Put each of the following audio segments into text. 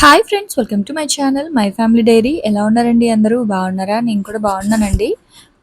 Hi friends welcome to my channel my family diary ఎలా ఉన్నారండి అందరూ? బాగున్నారా? నేను కూడా బాగున్నానండి.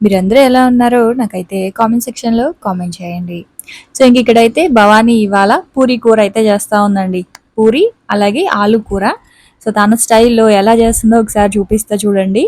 మీరందరూ ఎలా ఉన్నారో నాకైతే కామెంట్ సెక్షన్లో కామెంట్ చేయండి. సో ఇంక ఇక్కడైతే భవానీ ఇవాళ పూరి కూర అయితే చేస్తూ ఉందండి. పూరి అలాగే ఆలు కూర. సో తన స్టైల్లో ఎలా చేస్తుందో ఒకసారి చూపిస్తా చూడండి.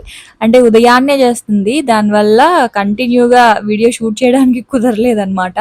అంటే ఉదయాన్నే చేస్తుంది. దానివల్ల కంటిన్యూగా వీడియో షూట్ చేయడానికి కుదరలేదనమాట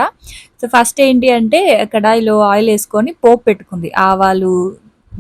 సో ఫస్ట్ ఏంటి అంటే కడాయిలో ఆయిల్ వేసుకొని పోపు పెట్టుకుంది. ఆవాలు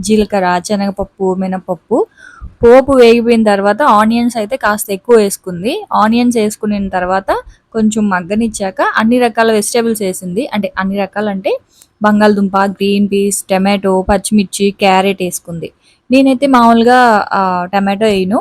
జీలకర్ర శనగపప్పు మినపప్పు. పోపు వేగిపోయిన తర్వాత ఆనియన్స్ అయితే కాస్త ఎక్కువ వేసుకుంది. ఆనియన్స్ వేసుకున్న తర్వాత కొంచెం మగ్గనిచ్చాక అన్ని రకాల వెజిటేబుల్స్ వేసింది. అంటే అన్ని రకాలు అంటే బంగాళదుంప గ్రీన్ పీస్ టమాటో పచ్చిమిర్చి క్యారెట్ వేసుకుంది. నేనైతే మామూలుగా టమాటో వేయను.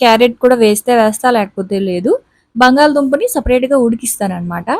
క్యారెట్ కూడా వేస్తే వేస్తా లేకపోతే లేదు. బంగాళదుంపని సపరేట్గా ఉడికిస్తాను అనమాట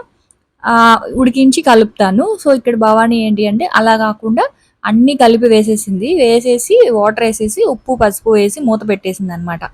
ఉడికించి కలుపుతాను. సో ఇక్కడ భవానీ ఏంటి అంటే అలా కాకుండా అన్నీ కలిపి వేసేసింది. వేసేసి వాటర్ వేసేసి ఉప్పు పసుపు వేసి మూత పెట్టేసింది అనమాట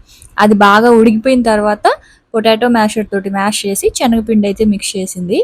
అది బాగా ఉడికిపోయిన తర్వాత పొటాటో మ్యాషర్ తోటి మ్యాష్ చేసి శనగపిండి అయితే మిక్స్ చేసింది.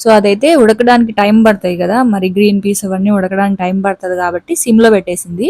సో అదైతే ఉడకడానికి టైం పడుతుంది కదా. మరి గ్రీన్ పీస్ అవన్నీ ఉడకడానికి టైం పడుతుంది కాబట్టి సిమ్లో పెట్టేసింది.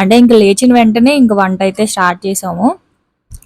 అంటే ఇంకా లేచిన వెంటనే ఇంకా వంట అయితే స్టార్ట్ చేసాము.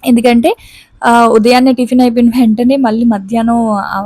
ఎందుకంటే ఉదయాన్నే టిఫిన్ అయిపోయిన వెంటనే మళ్ళీ మధ్యాహ్నం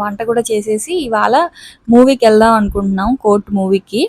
వంట కూడా చేసేసి ఇవాళ మూవీకి వెళ్దాం అనుకుంటున్నాం కోర్ట్ మూవీకి.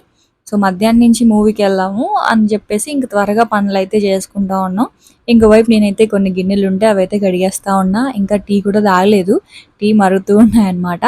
సో మధ్యాహ్నం నుంచి మూవీకి వెళ్ళాము అని చెప్పేసి ఇంక త్వరగా పనులు అయితే చేసుకుంటా ఉన్నాం. ఇంకోవైపు నేనైతే కొన్ని గిన్నెలు ఉంటే అవి అయితే కడిగేస్తా ఉన్నా. ఇంకా టీ కూడా తాగలేదు. టీ మరుగుతూ ఉన్నాయన్నమాట.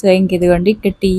సో ఇంక ఇదిగోండి ఇక్కడ టీ.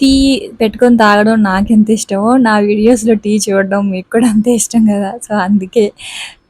టీ పెట్టుకొని తాగడం నాకు ఎంత ఇష్టమో నా వీడియోస్లో టీ చూడడం మీకు కూడా అంతే ఇష్టం కదా. సో అందుకే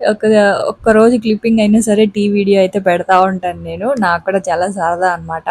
ఒక ఒక్కరోజు క్లిప్పింగ్ అయినా సరే టీ వీడియో అయితే పెడతా ఉంటాను నేను. నాకు కూడా చాలా సరదా అనమాట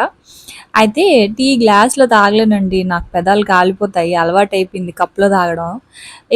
అయితే టీ గ్లాస్లో తాగలేనండి. నాకు పెదాలు కాలిపోతాయి అలవాటు అయిపోయింది కప్లో తాగడం.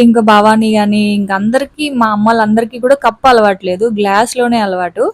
ఇంకా భవానీ కానీ ఇంక అందరికీ మా అమ్మలందరికీ కూడా కప్పు అలవాటు లేదు. గ్లాస్లోనే అలవాటు.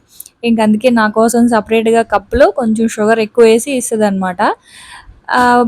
ఇంక అందుకే నా కోసం సపరేట్గా కప్పులో కొంచెం షుగర్ ఎక్కువ వేసి ఇస్తుంది అనమాట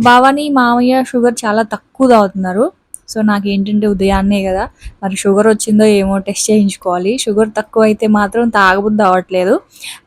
భవానీ మామయ్య షుగర్ చాలా తక్కువ తాగుతున్నారు. సో నాకు ఏంటంటే ఉదయాన్నే కదా మరి షుగర్ వచ్చిందో ఏమో టెస్ట్ చేయించుకోవాలి. షుగర్ తక్కువ అయితే మాత్రం తాగబుద్ది అవ్వట్లేదు.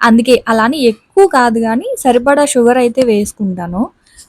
అందుకే అలానే ఎక్కువ కాదు కానీ సరిపడా షుగర్ అయితే వేసుకుంటాను.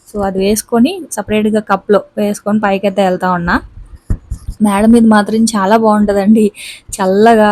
సో అది వేసుకొని సపరేట్గా కప్లో వేసుకొని పైకైతే వెళ్తా ఉన్నా. మేడ మీద మాత్రం చాలా బాగుంటుందండి. చల్లగా.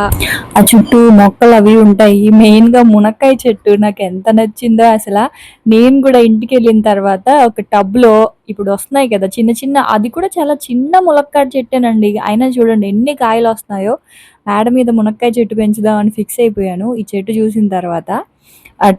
ఆ చుట్టూ మొక్కలు అవి ఉంటాయి. మెయిన్గా మునక్కాయ చెట్టు నాకు ఎంత నచ్చిందో అసలు. నేను కూడా ఇంటికి వెళ్ళిన తర్వాత ఒక టబ్లో ఇప్పుడు వస్తున్నాయి కదా చిన్న చిన్న అది కూడా చాలా చిన్న ములక్కాయ చెట్టేనండి. అయినా చూడండి ఎన్ని కాయలు వస్తున్నాయో. మేడ మీద మునక్కాయ చెట్టు పెంచుదామని ఫిక్స్ అయిపోయాను. ఈ చెట్టు చూసిన తర్వాత.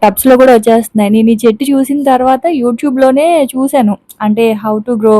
టబ్స్లో కూడా వచ్చేస్తున్నాయి. నేను ఈ చెట్టు చూసిన తర్వాత యూట్యూబ్లోనే చూశాను. అంటే how to grow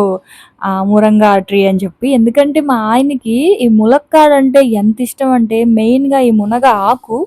moringa tree అని చెప్పి. ఎందుకంటే మా ఆయనకి ఈ ములక్కాడ అంటే ఎంత ఇష్టం అంటే మెయిన్గా ఈ మునగ ఆకు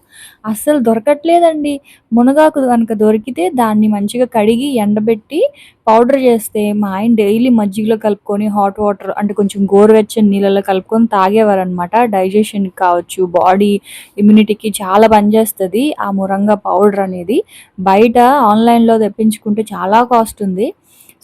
అస్సలు దొరకట్లేదండి. మునగాకు కనుక దొరికితే దాన్ని మంచిగా కడిగి ఎండబెట్టి పౌడర్ చేస్తే మా ఆయన డైలీ మజ్జిగలో కలుపుకొని హాట్ వాటర్ అంటే కొంచెం గోరువెచ్చని నీళ్ళలో కలుపుకొని తాగేవారనమాట డైజెషన్కి కావచ్చు బాడీ ఇమ్యూనిటీకి చాలా పనిచేస్తుంది ఆ మురంగా పౌడర్ అనేది. బయట ఆన్లైన్లో తెప్పించుకుంటే చాలా కాస్ట్ ఉంది.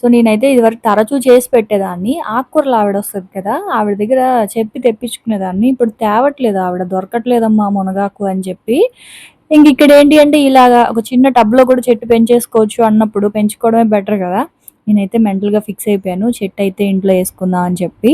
సో నేనైతే ఇదివరకు తరచూ చేసి పెట్టేదాన్ని. ఆకుకూరలు ఆవిడ వస్తుంది కదా ఆవిడ దగ్గర చెప్పి తెప్పించుకునేదాన్ని. ఇప్పుడు తేవట్లేదు ఆవిడ దొరకట్లేదమ్మా మునగాకు అని చెప్పి. ఇంక ఇక్కడ ఏంటి అంటే ఇలాగా ఒక చిన్న టబ్లో కూడా చెట్టు పెంచేసుకోవచ్చు అన్నప్పుడు పెంచుకోవడమే బెటర్ కదా. నేనైతే మెంటల్గా ఫిక్స్ అయిపోయాను చెట్టు అయితే ఇంట్లో వేసుకుందాం అని చెప్పి.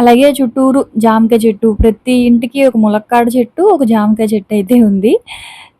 అలాగే చుట్టూరు జామకాయ చెట్టు ప్రతి ఇంటికి ఒక ములక్కాడ చెట్టు ఒక జామకాయ చెట్టు అయితే ఉంది.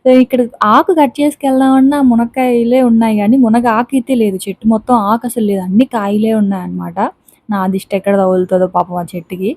ఇక్కడ ఆకు కట్ చేసుకెళ్దామన్నా మునక్కాయలే ఉన్నాయి కానీ మునగ ఆకు అయితే లేదు. చెట్టు మొత్తం ఆకు అసలు లేదు. అన్ని కాయలే ఉన్నాయన్నమాట. నా దిష్టి ఎక్కడ తగులుతుందో పాపం ఆ చెట్టుకి.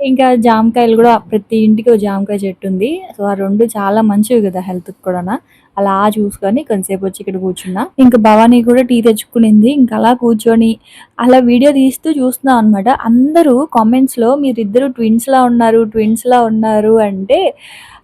ఇంకా జామకాయలు కూడా ప్రతి ఇంటికి ఒక జామకాయ చెట్టు ఉంది. సో ఆ రెండు చాలా మంచివి కదా హెల్త్కి కూడా అలా చూసుకొని కొంతసేపు వచ్చి ఇక్కడ కూర్చున్నా. ఇంకా భవానీ కూడా టీ తెచ్చుకునింది. ఇంకా అలా కూర్చొని అలా వీడియో తీస్తూ చూస్తున్నాం అనమాట అందరూ కామెంట్స్లో మీరిద్దరు ట్విన్స్లా ఉన్నారు ట్విన్స్లా ఉన్నారు అంటే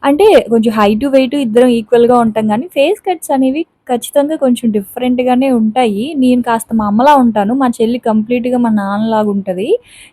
అంటే కొంచెం హైట్ వెయిట్ ఇద్దరం ఈక్వల్గా ఉంటాం కానీ ఫేస్ కట్స్ అనేవి ఖచ్చితంగా కొంచెం డిఫరెంట్గానే ఉంటాయి. నేను కాస్త మా అమ్మలా ఉంటాను. మా చెల్లి కంప్లీట్గా మా నాన్నలాగా ఉంటుంది.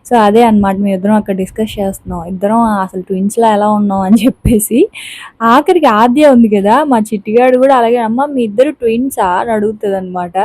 సో అదే అనమాట మేము ఇద్దరం అక్కడ డిస్కస్ చేస్తున్నాం. ఇద్దరం అసలు ట్విన్స్లా ఎలా ఉన్నాం అని చెప్పేసి. ఆఖరికి ఆద్య ఉంది కదా మా చిట్టిగాడు కూడా అలాగే అమ్మ మీ ఇద్దరు ట్విన్సా అని అడుగుతుంది అనమాట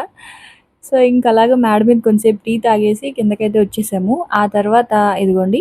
సో ఇంకా అలాగే మేడ మీద కొంచెంసేపు టీ తాగేసి కిందకైతే వచ్చేసాము. ఆ తర్వాత ఇదిగోండి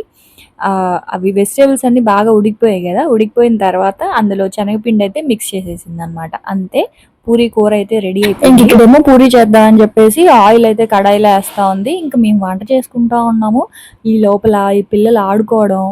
అవి వెజిటేబుల్స్ అన్నీ బాగా ఉడికిపోయాయి కదా. ఉడికిపోయిన తర్వాత అందులో శనగపిండి అయితే మిక్స్ చేసేసింది అనమాట అంతే పూరి కూర అయితే రెడీ అయిపోయింది. ఇక్కడేమో పూరి చేద్దాం అని చెప్పేసి ఆయిల్ అయితే కడాయిలో వేస్తా ఉంది. ఇంకా మేము వంట చేసుకుంటా ఉన్నాము. ఈ లోపల ఈ పిల్లలు ఆడుకోవడం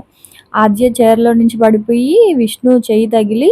ఆద్య చైర్లో నుంచి పడిపోయి విష్ణు చెయ్యి తగిలి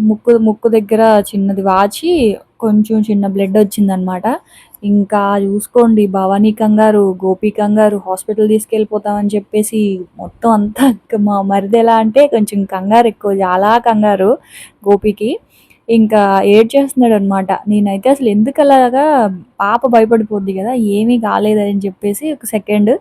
ముక్కు ముక్కు దగ్గర చిన్నది వాచి కొంచెం చిన్న బ్లడ్ వచ్చిందనమాట ఇంకా చూసుకోండి భవానీ కంగారు గోపి కంగారు హాస్పిటల్ తీసుకెళ్ళిపోతామని చెప్పేసి మొత్తం అంతా మా మరిది ఎలా అంటే కొంచెం కంగారు ఎక్కువ చాలా కంగారు గోపికి. ఇంకా ఏడ్ చేస్తున్నాడు అనమాట నేనైతే అసలు ఎందుకు అలాగా పాప భయపడిపోద్ది కదా ఏమీ కాలేదని చెప్పేసి ఒక సెకండ్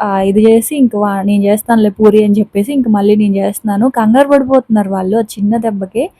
ఇది చేసి ఇంక వా- నేను చేస్తానులే పూరి అని చెప్పేసి ఇంక మళ్ళీ నేను చేస్తున్నాను. కంగారు పడిపోతున్నారు వాళ్ళు ఆ చిన్న దెబ్బకి.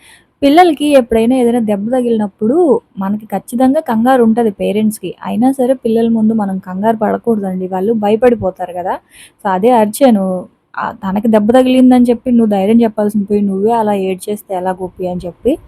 పిల్లలకి ఎప్పుడైనా ఏదైనా దెబ్బ తగిలినప్పుడు మనకి ఖచ్చితంగా కంగారు ఉంటుంది పేరెంట్స్కి. అయినా సరే పిల్లల ముందు మనం కంగారు పడకూడదండి. వాళ్ళు భయపడిపోతారు కదా. సో అదే అరిచాను. తనకి దెబ్బ తగిలిందని చెప్పి నువ్వు ధైర్యం చెప్పాల్సిన పోయి నువ్వే అలా ఏడ్ చేస్తే ఎలా గోపి అని చెప్పి.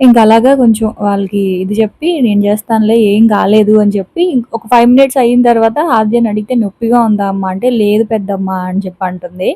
ఇంకా అలాగా కొంచెం వాళ్ళకి ఇది చెప్పి నేను చేస్తానులే ఏం కాలేదు అని చెప్పి ఒక ఫైవ్ మినిట్స్ అయిన తర్వాత ఆద్యని అడిగితే నొప్పిగా ఉందా అమ్మ? అంటే లేదు పెద్దమ్మ అని చెప్పి అంటుంది.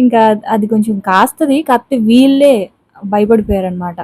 ఇంకా అది కొంచెం కాస్తది కాకపోతే వీళ్ళే భయపడిపోయారనమాట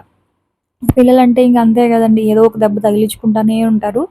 పిల్లలంటే ఇంక అంతే కదండి ఏదో ఒక దెబ్బ తగిలించుకుంటానే ఉంటారు.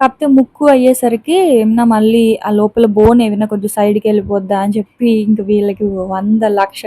కాకపోతే ముక్కు అయ్యేసరికి ఏమన్నా మళ్ళీ ఆ లోపల బోన్ ఏమైనా కొంచెం సైడ్కి వెళ్ళిపోద్దా అని చెప్పి ఇంక వీళ్ళకి వంద లక్ష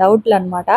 డౌట్లు అనమాట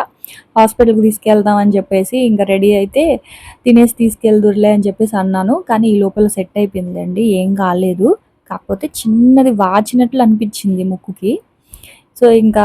హాస్పిటల్కి తీసుకెళ్దాం అని చెప్పేసి ఇంకా రెడీ అయితే తినేసి తీసుకెళ్దురులే అని చెప్పేసి అన్నాను. కానీ ఈ లోపల సెట్ అయిపోయిందండి ఏం కాలేదు. కాకపోతే చిన్నది వాచినట్లు అనిపించింది ముక్కుకి. సో ఇంకా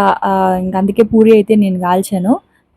ఇంకా అందుకే పూరి అయితే నేను కాల్చాను.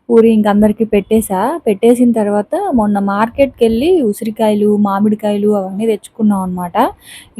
పూరి ఇంక అందరికీ పెట్టేసా. పెట్టేసిన తర్వాత మొన్న మార్కెట్కి వెళ్ళి ఉసిరికాయలు మామిడికాయలు అవన్నీ తెచ్చుకున్నాం అనమాట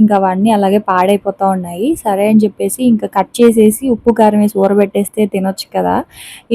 ఇంకా అవన్నీ అలాగే పాడైపోతూ ఉన్నాయి. సరే అని చెప్పేసి ఇంకా కట్ చేసేసి ఉప్పు కారం వేసి ఊరబెట్టేస్తే తినొచ్చు కదా.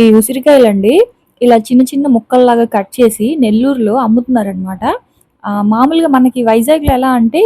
ఈ ఉసిరికాయలండి ఇలా చిన్న చిన్న ముక్కల్లాగా కట్ చేసి నెల్లూరులో అమ్ముతున్నారనమాట మామూలుగా మనకి వైజాగ్లో ఎలా అంటే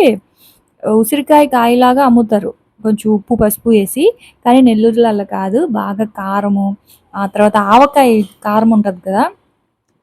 ఉసిరికాయ కాయలాగా అమ్ముతారు. కొంచెం ఉప్పు పసుపు వేసి. కానీ నెల్లూరులో అలా కాదు. బాగా కారము ఆ తర్వాత ఆవకాయ కారం ఉంటుంది కదా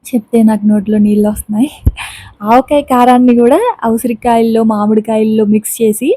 చెప్తే నాకు నోట్లో నీళ్ళు వస్తున్నాయి. ఆవకాయ కారాన్ని కూడా ఉసిరికాయల్లో మామిడికాయల్లో మిక్స్ చేసి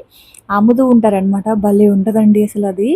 అమ్ముతూ ఉంటారనమాట భలే ఉంటుందండి అసలు అది.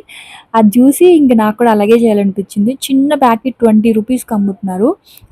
అది చూసి ఇంక నాకు కూడా అలాగే చేయాలనిపించింది. చిన్న ప్యాకెట్ ట్వంటీ రూపీస్కి అమ్ముతున్నారు.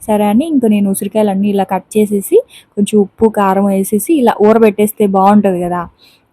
సరే అని ఇంకా నేను ఉసిరికాయలు అన్నీ ఇలా కట్ చేసేసి కొంచెం ఉప్పు కారం వేసేసి ఇలా ఊరబెట్టేస్తే బాగుంటుంది కదా.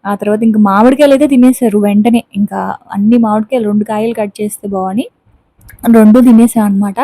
ఆ తర్వాత ఇంకా మామిడికాయలు అయితే తినేసారు వెంటనే. ఇంకా అన్ని మామిడికాయలు రెండు కాయలు కట్ చేస్తే బాగుని రెండు తినేసాం అనమాట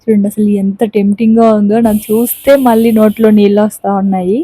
చూడండి అసలు ఎంత టెంప్టింగ్గా ఉందో. నాకు చూస్తే మళ్ళీ నోట్లో నీళ్ళు వస్తూ ఉన్నాయి.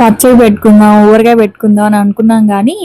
పచ్చడి పెట్టుకుందాం ఊరగాయ పెట్టుకుందాం అని అనుకున్నాం కానీ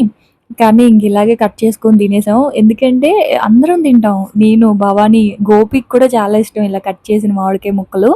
కానీ ఇంక ఇలాగే కట్ చేసుకొని తినేసాం ఎందుకంటే అందరం తింటాం. నేను భవానీ గోపికి కూడా చాలా ఇష్టం ఇలా కట్ చేసిన మామిడికాయ ముక్కలు.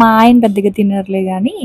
మా ఆయన పెద్దగా తినర్లే కానీ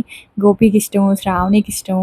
గోపికి ఇష్టం శ్రావణికి ఇష్టం.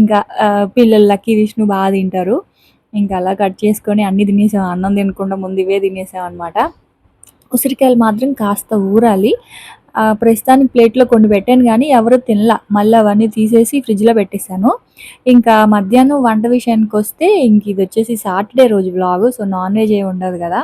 ఇంకా పిల్లలు లక్కీ విష్ణు బాగా తింటారు. ఇంకా అలా కట్ చేసుకొని అన్ని తినేసాం. అన్నం తినకుండా ముందు ఇవే తినేసాం అనమాట ఉసిరికాయలు మాత్రం కాస్త ఊరాలి. ప్రస్తుతానికి ప్లేట్లో కొన్ని పెట్టాను కానీ ఎవరు తినలా. మళ్ళీ అవన్నీ తీసేసి ఫ్రిడ్జ్లో పెట్టేశాను. ఇంకా మధ్యాహ్నం వంట విషయానికి వస్తే ఇంక ఇది వచ్చేసి సాటర్డే రోజు బ్లాగ్ సో నాన్ వెజ్ ఏమి ఉండదు కదా.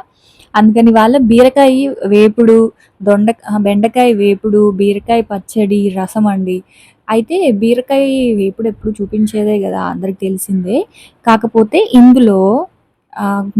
అందుకని వాళ్ళ బీరకాయ వేపుడు దొండ బెండకాయ వేపుడు బీరకాయ పచ్చడి రసం అండి. అయితే బీరకాయ వేపుడు ఎప్పుడు చూపించేదే కదా అందరికి తెలిసిందే. కాకపోతే ఇందులో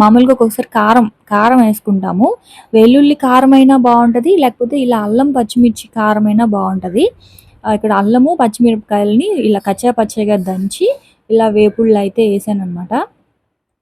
మామూలుగా ఒక్కొక్కసారి కారం కారం వేసుకుంటాము. వెల్లుల్లి కారం అయినా బాగుంటుంది లేకపోతే ఇలా అల్లం పచ్చిమిర్చి కారం అయినా బాగుంటుంది ఇక్కడ అల్లము పచ్చిమిరపకాయలని ఇలా కచ్చా పచ్చగా దంచి ఇలా వేపుళ్ళు అయితే వేసాను అనమాట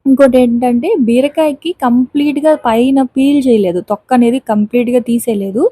ఇంకోటి ఏంటంటే బీరకాయకి కంప్లీట్గా పైన పీల్ చేయలేదు తొక్క అనేది కంప్లీట్గా తీసేయలేదు.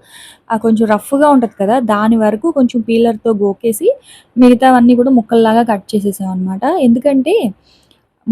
ఆ కొంచెం రఫ్గా ఉంటుంది కదా దాని వరకు కొంచెం పీలర్తో గోకేసి మిగతావన్నీ కూడా ముక్కల్లాగా కట్ చేసేసాం అనమాట ఎందుకంటే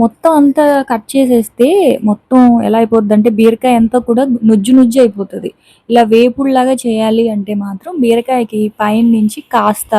మొత్తం అంతా కట్ చేసేస్తే మొత్తం ఎలా అయిపోద్ది అంటే బీరకాయ అంతా కూడా నుజ్జు నుజ్జు అయిపోతుంది. ఇలా వేపుడులాగా చేయాలి అంటే మాత్రం బీరకాయకి పైన నుంచి కాస్త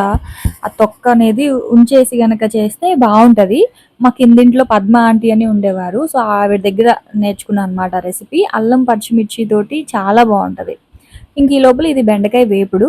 ఆ తొక్క అనేది ఉంచేసి కనుక చేస్తే బాగుంటుంది. మా కిందింట్లో పద్మ ఆంటీ అని ఉండేవారు. సో ఆవిడ దగ్గర నేర్చుకున్నాను అనమాట రెసిపీ. అల్లం పచ్చిమిర్చి తోటి చాలా బాగుంటుంది. ఇంక ఈ లోపల ఇది బెండకాయ వేపుడు.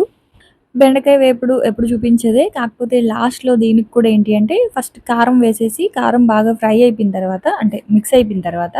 బెండకాయ వేపుడు ఎప్పుడు చూపించేదే. కాకపోతే లాస్ట్లో దీనికి కూడా ఏంటి అంటే ఫస్ట్ కారం వేసేసి కారం బాగా ఫ్రై అయిపోయిన తర్వాత అంటే మిక్స్ అయిపోయిన తర్వాత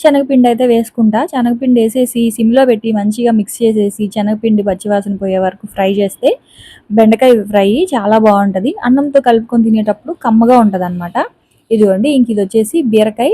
శనగపిండి అయితే వేసుకుంటా. శనగపిండి వేసేసి సిమ్లో పెట్టి మంచిగా మిక్స్ చేసేసి శనగపిండి పచ్చివాసన పోయే వరకు ఫ్రై చేస్తే బెండకాయ ఫ్రై చాలా బాగుంటుంది. అన్నంతో కలుపుకొని తినేటప్పుడు కమ్మగా ఉంటుంది అనమాట ఇదిగోండి ఇంక ఇది వచ్చేసి బీరకాయ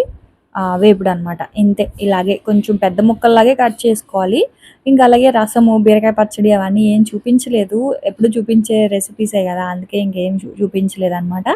వేపుడు అనమాట ఇంతే ఇలాగే కొంచెం పెద్ద ముక్కల్లాగే కట్ చేసుకోవాలి. ఇంకా అలాగే రసము బీరకాయ పచ్చడి అవన్నీ ఏం చూపించలేదు. ఎప్పుడు చూపించే రెసిపీసే కదా అందుకే ఇంకేం చూపించలేదు అనమాట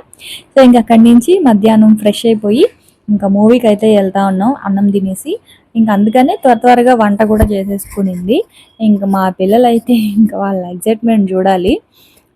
సో ఇంక అక్కడి నుంచి మధ్యాహ్నం ఫ్రెష్ అయిపోయి ఇంకా మూవీకి అయితే వెళ్తా ఉన్నాం అన్నం తినేసి. ఇంకా అందుకనే త్వర త్వరగా వంట కూడా చేసేసుకునింది. ఇంకా మా పిల్లలైతే ఇంకా వాళ్ళ ఎగ్జైట్మెంట్ చూడాలి.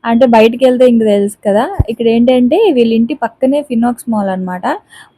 అంటే బయటికి వెళ్తే ఇంక తెలుసు కదా. ఇక్కడ ఏంటంటే వీళ్ళ ఇంటి పక్కనే ఫినాక్స్ మాల్ అనమాట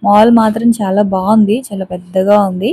మాల్ మాత్రం చాలా బాగుంది చాలా పెద్దగా ఉంది.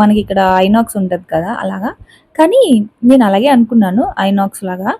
మనకి ఇక్కడ ఐనాక్స్ ఉంటుంది కదా అలాగా. కానీ నేను అలాగే అనుకున్నాను ఐనాక్స్ లాగా.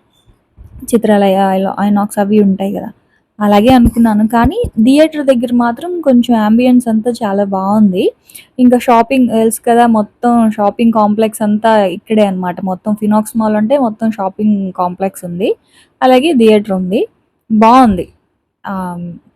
చిత్రాలయ ఐనాక్స్ అవి ఉంటాయి కదా. అలాగే అనుకున్నాను. కానీ థియేటర్ దగ్గర మాత్రం కొంచెం అంబియన్స్ అంతా చాలా బాగుంది. ఇంకా షాపింగ్ తెలుసు కదా మొత్తం షాపింగ్ కాంప్లెక్స్ అంతా ఇక్కడే అనమాట మొత్తం ఫినాక్స్ మాల్ అంటే మొత్తం షాపింగ్ కాంప్లెక్స్ ఉంది. అలాగే థియేటర్ ఉంది. బాగుంది.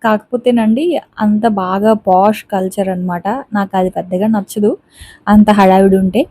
కాకపోతేనండి అంత బాగా పాష్ కల్చర్ అనమాట నాకు అది పెద్దగా నచ్చదు. అంత హడావిడి ఉంటే.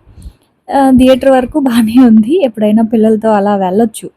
థియేటర్ వరకు బాగానే ఉంది. ఎప్పుడైనా పిల్లలతో అలా వెళ్ళొచ్చు.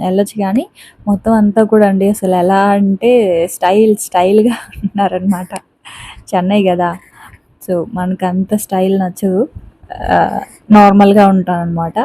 వెళ్ళొచ్చు కానీ మొత్తం అంతా కూడా అండి అసలు ఎలా అంటే స్టైల్ స్టైల్గా ఉన్నారనమాట చెన్నై కదా. సో మనకు అంత స్టైల్ నచ్చదు. నార్మల్గా ఉంటానన్నమాట.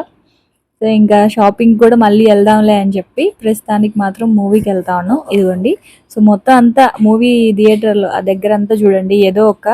సో ఇంకా షాపింగ్ కూడా మళ్ళీ వెళ్దాంలే అని చెప్పి ప్రస్తుతానికి మాత్రం మూవీకి వెళ్తా ఉన్నాం ఇదిగోండి. సో మొత్తం అంతా మూవీ థియేటర్లో ఆ దగ్గర అంతా చూడండి. ఏదో ఒక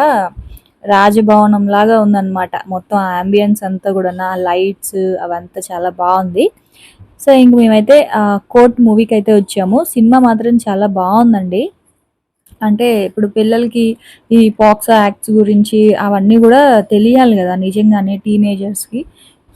రాజభవనం లాగా ఉందన్నమాట. మొత్తం అంబియన్స్ అంతా కూడా లైట్స్ అవంతా చాలా బాగుంది. సో ఇంక మేమైతే కోర్ట్ మూవీకి అయితే వచ్చాము. సినిమా మాత్రం చాలా బాగుందండి. అంటే ఇప్పుడు పిల్లలకి ఈ పాక్స్ యాక్ట్స్ గురించి అవన్నీ కూడా తెలియాలి కదా నిజంగానే టీనేజర్స్కి.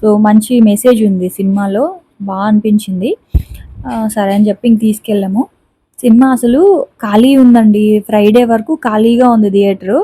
సో మంచి మెసేజ్ ఉంది సినిమాలో. బాగా అనిపించింది. సరే అని చెప్పి ఇంక తీసుకెళ్ళాము. సినిమా అసలు ఖాళీ ఉందండి. ఫ్రైడే వరకు ఖాళీగా ఉంది థియేటరు.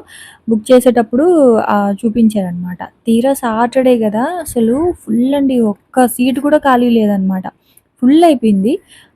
బుక్ చేసేటప్పుడు చూపించారనమాట తీరా సాటర్డే కదా అసలు ఫుల్ అండి. ఒక్క సీట్ కూడా ఖాళీ లేదనమాట ఫుల్ అయిపోయింది.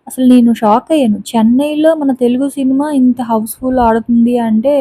అసలు నేను షాక్ అయ్యాను. చెన్నైలో మన తెలుగు సినిమా ఇంత హౌస్ఫుల్ ఆడుతుంది అంటే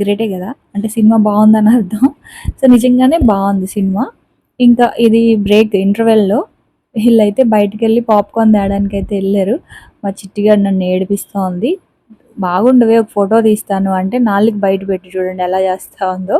గ్రేటే కదా. అంటే సినిమా బాగుందని అర్థం. సో నిజంగానే బాగుంది సినిమా. ఇంకా ఇది బ్రేక్ ఇంటర్వెల్లో. వీళ్ళైతే బయటకు వెళ్ళి పాప్కార్న్ తేయడానికి అయితే వెళ్ళారు. మా చిట్టిగాడు నన్ను ఏడిపిస్తూ ఉంది. బాగుండవే ఒక ఫోటో తీస్తాను అంటే నాలుగు బయట పెట్టి చూడండి ఎలా చేస్తా ఉందో.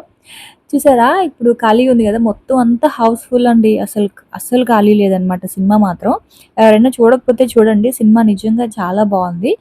చూసారా? ఇప్పుడు ఖాళీ ఉంది కదా మొత్తం అంతా హౌస్ఫుల్ అండి. అసలు అస్సలు ఖాళీ లేదనమాట సినిమా మాత్రం. ఎవరైనా చూడకపోతే చూడండి సినిమా నిజంగా చాలా బాగుంది.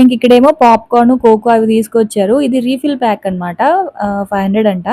ఇంక ఇక్కడేమో పాప్కార్న్ కోకో అవి తీసుకొచ్చారు. ఇది రీఫిల్ ప్యాక్ అనమాట ఫైవ్ హండ్రెడ్ అంట.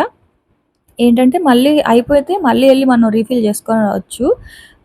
ఏంటంటే మళ్ళీ అయిపోతే మళ్ళీ వెళ్ళి మనం రీఫిల్ చేసుకోవచ్చు.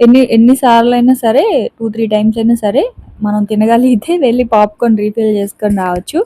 ఎన్ని ఎన్నిసార్లు అయినా సరే టూ త్రీ టైమ్స్ అయినా సరే మనం తినగలిగితే వెళ్ళి పాప్కార్న్ రీఫిల్ చేసుకొని రావచ్చు.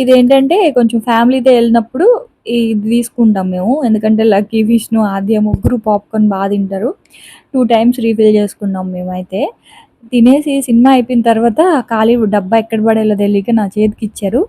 ఇదేంటంటే కొంచెం ఫ్యామిలీతో వెళ్ళినప్పుడు ఇది తీసుకుంటాం మేము. ఎందుకంటే లక్కీ విష్ణు ఆద్య ముగ్గురు పాప్కార్న్ బాగా తింటారు. టూ టైమ్స్ రీఫిల్ చేసుకున్నాం మేమైతే. తినేసి సినిమా అయిపోయిన తర్వాత ఖాళీ డబ్బా ఎక్కడ పడేలో తెలియక నా చేతికి ఇచ్చారు.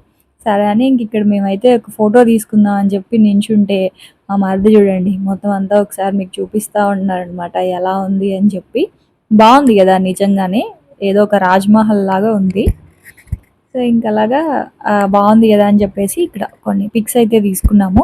సరే అని ఇంక ఇక్కడ మేమైతే ఒక ఫోటో తీసుకుందాం అని చెప్పి నించుంటే మా మరిది చూడండి మొత్తం అంతా ఒకసారి మీకు చూపిస్తూ ఉన్నారనమాట ఎలా ఉంది అని చెప్పి. బాగుంది కదా నిజంగానే ఏదో ఒక రాజ్మహల్ లాగా ఉంది. సో ఇంకలాగా బాగుంది కదా అని చెప్పేసి ఇక్కడ కొన్ని పిక్స్ అయితే తీసుకున్నాము.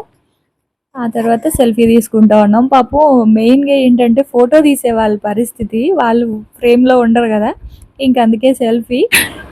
ఆ తర్వాత సెల్ఫీ తీసుకుంటా ఉన్నాం. పాపం మెయిన్గా ఏంటంటే ఫోటో తీసే వాళ్ళ పరిస్థితి వాళ్ళు ఫ్రేమ్లో ఉండరు కదా. ఇంక అందుకే సెల్ఫీ.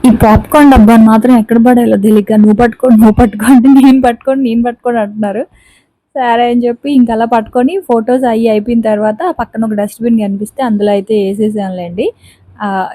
ఈ పాప్కార్న్ డబ్బాని మాత్రం ఎక్కడ పడేలో తెలియక నువ్వు పట్టుకోండి నువ్వు పట్టుకోండి నేను పట్టుకోండి నేను పట్టుకోండి అంటున్నారు. సరే అని చెప్పి ఇంకా అలా పట్టుకొని ఫొటోస్ అవి అయిపోయిన తర్వాత పక్కన ఒక డస్ట్బిన్ కనిపిస్తే అందులో అయితే వేసేసానులేండి.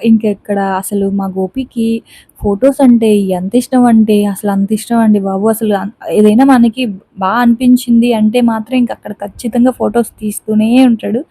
ఇంకెక్కడ అసలు మా గోపికి ఫొటోస్ అంటే ఎంత ఇష్టం అంటే అసలు అంత ఇష్టం అండి బాబు. అసలు ఏదైనా మనకి బాగా అనిపించింది అంటే మాత్రం ఇంక అక్కడ ఖచ్చితంగా ఫొటోస్ తీస్తూనే ఉంటాడు.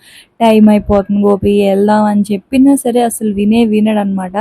టైం అయిపోతుంది గోపి వెళ్దాం అని చెప్పినా సరే అసలు వినే వినడు అనమాట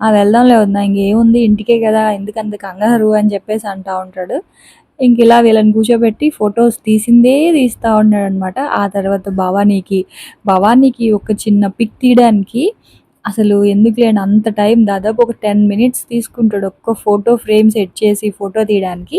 ఆ వెళ్దాంలే వద్దా ఇంకేముంది? ఇంటికే కదా ఎందుకంత కంగారు అని చెప్పేసి అంటూ ఉంటాడు. ఇంక ఇలా వీళ్ళని కూర్చోబెట్టి ఫొటోస్ తీసిందే తీస్తూ ఉన్నాడు అనమాట ఆ తర్వాత భవానీకి. భవానీకి ఒక చిన్న పిక్ తీయడానికి అసలు ఎందుకు లేని అంత టైం దాదాపు ఒక టెన్ మినిట్స్ తీసుకుంటాడు ఒక్క ఫోటో ఫ్రేమ్ సెట్ చేసి ఫోటో తీయడానికి.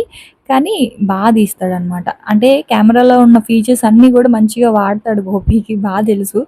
కానీ బాగా తీస్తాడు అనమాట అంటే కెమెరాలో ఉన్న ఫీచర్స్ అన్నీ కూడా మంచిగా వాడతాడు గోపికి బాగా తెలుసు.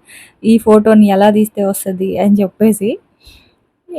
ఈ ఫోటోని ఎలా తీస్తే వస్తుంది అని చెప్పేసి.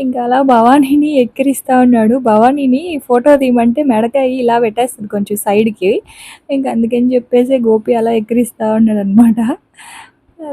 ఇంకా అలా భవానీని ఎక్కిరిస్తూ ఉన్నాడు. భవానీని ఫోటో తీయమంటే మెడకాయ ఇలా పెట్టేస్తుంది కొంచెం సైడ్కి. ఇంకా అందుకని చెప్పేసి గోపి అలా ఎక్కిరిస్తూ ఉన్నాడు అనమాట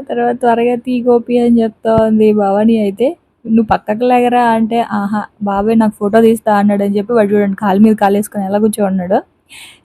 తర్వాత త్వరగా తీ గోపి అని చెప్తా ఉంది భవానీ అయితే. నువ్వు పక్కకు లేగరా అంటే ఆహా బాబాయ్ నాకు ఫోటో తీస్తా అన్నాడు అని చెప్పి వాడు చూడండి కాలు మీద కాలు వేసుకొని ఎలా కూర్చోన్నాడు.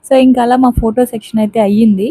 సో ఇంకా అలా మా ఫోటో సెక్షన్ అయితే అయ్యింది.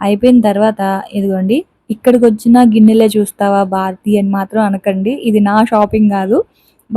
అయిపోయిన తర్వాత ఇదిగోండి ఇక్కడికి వచ్చిన గిన్నెలే చూస్తావా భారతి అని మాత్రం అనకండి. ఇది నా షాపింగ్ కాదు.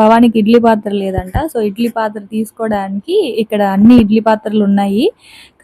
భవానికి ఇడ్లీ పాత్ర లేదంట. సో ఇడ్లీ పాత్ర తీసుకోవడానికి ఇక్కడ అన్ని ఇడ్లీ పాత్రలు ఉన్నాయి.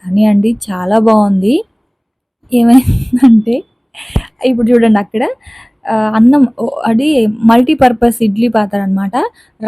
కానీ అండి చాలా బాగుంది. ఏమైందంటే ఇప్పుడు చూడండి అక్కడ అన్నం అది మల్టీపర్పస్ ఇడ్లీ పాత్ర అనమాట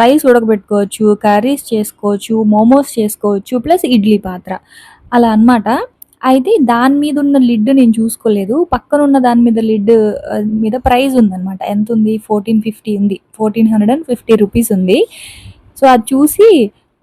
రైస్ ఉడకబెట్టుకోవచ్చు కర్రీస్ చేసుకోవచ్చు మోమోస్ చేసుకోవచ్చు ప్లస్ ఇడ్లీ పాత్ర. అలా అన్నమాట. అయితే దాని మీద ఉన్న లిడ్ నేను చూసుకోలేదు. పక్కన ఉన్న దాని మీద లిడ్ మీద ప్రైస్ ఉందన్నమాట. ఎంత ఉంది? ఫోర్టీన్ ఫిఫ్టీ ఉంది. Fourteen hundred and fifty rupees ఉంది. సో అది చూసి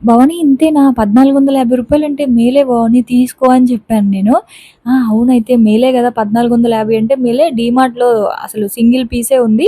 భవని ఇంతేనా? పద్నాలుగు వందల యాభై రూపాయలు అంటే మేలే భవని తీసుకో అని చెప్పాను నేను. అవునైతే మేలే కదా. పద్నాలుగు వందల యాభై అంటే మేలే. డీమార్ట్లో అసలు సింగిల్ పీసే ఉంది.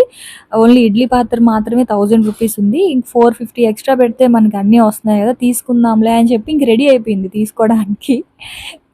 ఓన్లీ ఇడ్లీ పాత్ర మాత్రమే థౌజండ్ రూపీస్ ఉంది. ఇంక ఫోర్ ఫిఫ్టీ ఎక్స్ట్రా పెడితే మనకి అన్నీ వస్తున్నాయి కదా. తీసుకుందాంలే అని చెప్పి ఇంక రెడీ అయిపోయింది తీసుకోవడానికి.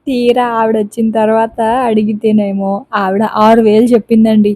తీరా ఆవిడ వచ్చిన తర్వాత అడిగితేనేమో ఆవిడ ఆరు వేలు చెప్పిందండి.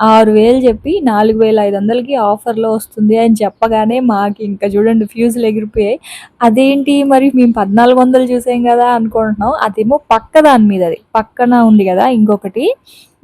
ఆరు వేలు చెప్పి నాలుగు వేల ఐదు వందలకి ఆఫర్లో వస్తుంది అని చెప్పగానే మాకు ఇంకా చూడండి ఫ్యూజులు ఎగిరిపోయాయి. అదేంటి మరి మేము పద్నాలుగు వందలు చూసాం కదా అనుకుంటున్నాం. అదేమో పక్క దాని మీద అది పక్కన ఉంది కదా ఇంకొకటి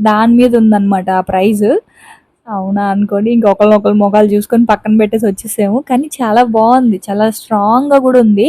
దాని మీద ఉందన్నమాట ఆ ప్రైజ్. అవునా అనుకోండి ఇంకొకళ్ళు ఒకరు మొఖాలు చూసుకొని పక్కన పెట్టేసి వచ్చేసాము. కానీ చాలా బాగుంది చాలా స్ట్రాంగ్గా కూడా ఉంది.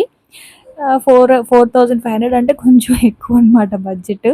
Four four thousand five hundred అంటే కొంచెం ఎక్కువ అనమాట బడ్జెట్.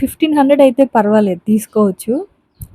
ఫిఫ్టీన్ హండ్రెడ్ అయితే పర్వాలేదు తీసుకోవచ్చు.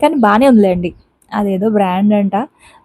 కానీ బాగానే ఉందిలేండి. అదేదో బ్రాండ్ అంట.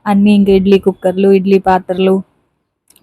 అన్నీ ఇంకా ఇడ్లీ కుక్కర్లు ఇడ్లీ పాత్రలు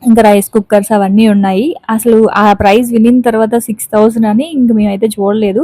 ఇంకా రైస్ కుక్కర్స్ అవన్నీ ఉన్నాయి. అసలు ఆ ప్రైస్ వినిన తర్వాత సిక్స్ థౌజండ్ అని ఇంక మేమైతే చూడలేదు.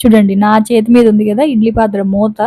చూడండి నా చేతి మీద ఉంది కదా ఇడ్లీ పాత్ర మూత.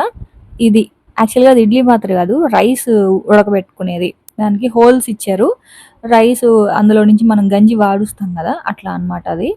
ఇది యాక్చువల్గా అది ఇడ్లీ పాత్ర కాదు రైస్ ఉడకబెట్టుకునేది. దానికి హోల్స్ ఇచ్చారు. రైస్ అందులో నుంచి మనం గంజి వాడుస్తాం కదా అట్లా అన్నమాట అది.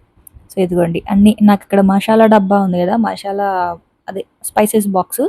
సో ఇదిగోండి అన్ని నాకు ఇక్కడ మసాలా డబ్బా ఉంది కదా మసాలా అదే స్పైసెస్ బాక్స్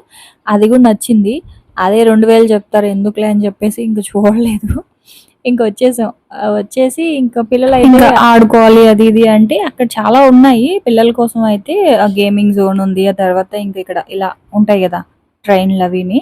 అది కూడా నచ్చింది. అదే రెండు వేలు చెప్తారు ఎందుకులే అని చెప్పేసి ఇంక చూడలేదు. ఇంక వచ్చేసాం వచ్చేసి ఇంకా పిల్లలు అయితే ఆడుకోవాలి అది ఇది అంటే అక్కడ చాలా ఉన్నాయి. పిల్లల కోసం అయితే గేమింగ్ జోన్ ఉంది ఆ తర్వాత ఇంకా ఇక్కడ ఇలా ఉంటాయి కదా ట్రైన్లు అవిని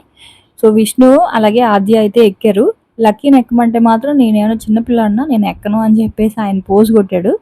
సో విష్ణు అలాగే ఆద్య అయితే ఎక్కారు. లక్కీని ఎక్కమంటే మాత్రం నేనేమైనా చిన్నపిల్లన్నా నేను ఎక్కను అని చెప్పేసి ఆయన పోజ్ కొట్టాడు.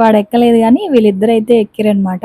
వాడు ఎక్కలేదు కానీ వీళ్ళిద్దరైతే ఎక్కిరనమాట ఎక్కారనమాట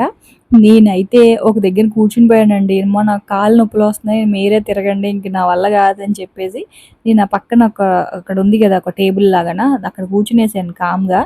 నేనైతే ఒక దగ్గర కూర్చుని పోయానండి ఏమో నాకు కాళ్ళు నొప్పులు వస్తున్నాయి మీరే తిరగండి ఇంక నా వల్ల కాదని చెప్పేసి నేను ఆ పక్కన ఒక అక్కడ ఉంది కదా ఒక టేబుల్ లాగాన అక్కడ కూర్చునేసాను కామ్గా.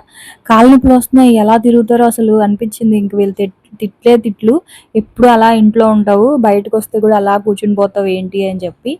కాళ్ళు నొప్పులు వస్తున్నాయి ఎలా తిరుగుతారో అసలు అనిపించింది. ఇంక వీళ్ళు తిట్లే తిట్లు ఎప్పుడు అలా ఇంట్లో ఉంటావు బయటకు వస్తే కూడా అలా కూర్చుని పోతావు ఏంటి అని చెప్పి.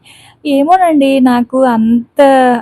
ఏమోనండి నాకు అంత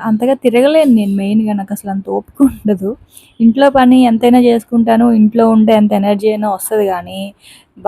అంతగా తిరగలేను నేను మెయిన్గా నాకు అసలు అంత ఓపిక ఉండదు. ఇంట్లో పని ఎంతైనా చేసుకుంటాను ఇంట్లో ఉంటే ఎంత ఎనర్జీ అయినా వస్తుంది కానీ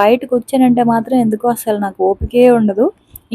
బయటకు వచ్చానంటే మాత్రం ఎందుకో అసలు నాకు ఓపికే ఉండదు.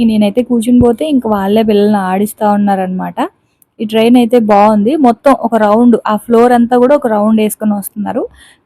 నేనైతే కూర్చుని పోతే ఇంక వాళ్ళే పిల్లల్ని ఆడిస్తూ ఉన్నారనమాట ఈ ట్రైన్ అయితే బాగుంది. మొత్తం ఒక రౌండ్ ఆ ఫ్లోర్ అంతా కూడా ఒక రౌండ్ వేసుకొని వస్తున్నారు.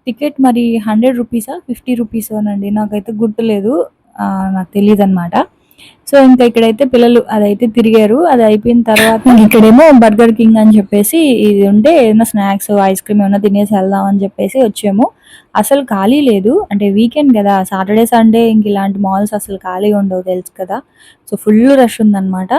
టికెట్ మరి హండ్రెడ్ రూపీసా ఫిఫ్టీ రూపీస్ అనండి? నాకైతే గుర్తులేదు. నాకు తెలియదు అనమాట సో ఇంకా ఇక్కడైతే పిల్లలు అదైతే తిరిగారు. అది అయిపోయిన తర్వాత ఇక్కడేమో బర్గర్ కింగ్ అని చెప్పేసి ఇది ఉంటే ఏదైనా స్నాక్స్ ఐస్ క్రీమ్ ఏమైనా తినేసి వెళ్దాం అని చెప్పేసి వచ్చాము. అసలు ఖాళీ లేదు. అంటే వీకెండ్ కదా సాటర్డే సండే ఇంక ఇలాంటి మాల్స్ అసలు ఖాళీ ఉండవు తెలుసు కదా. సో ఫుల్ రష్ ఉందన్నమాట.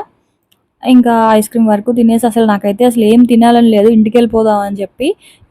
ఇంకా ఐస్ క్రీమ్ వరకు తినేసి అసలు నాకైతే అసలు ఏం తినాలని లేదు. ఇంటికి వెళ్ళిపోదాం అని చెప్పి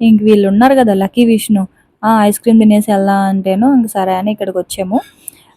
ఇంక వీళ్ళు ఉన్నారు కదా లక్కీ విష్ణు. ఆ ఐస్ క్రీమ్ తినేసి వెళ్దాం అంటేను ఇంక సరే అని ఇక్కడికి వచ్చాము.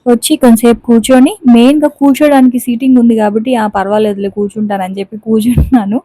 వచ్చి కొంతసేపు కూర్చొని మెయిన్గా కూర్చోడానికి సీటింగ్ ఉంది కాబట్టి ఆ పర్వాలేదులే కూర్చుంటానని చెప్పి కూర్చుంటున్నాను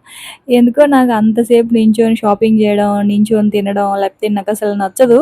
ఎందుకో నాకు అంతసేపు నించొని షాపింగ్ చేయడం నించొని తినడం లేకపోతే నాకు అసలు నచ్చదు.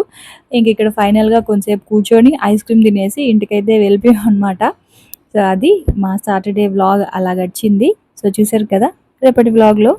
ఇంక ఇక్కడ ఫైనల్గా కొంతసేపు కూర్చొని ఐస్ క్రీమ్ తినేసి ఇంటికైతే వెళ్ళిపోయాం అనమాట సో అది మా సాటర్డే వ్లాగ్ అలా గడిచింది. సో చూసారు కదా రేపటి వ్లాగ్లో.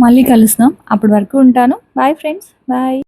మళ్ళీ కలుస్తాం. అప్పటి వరకు ఉంటాను. Bye friends. బాయ్.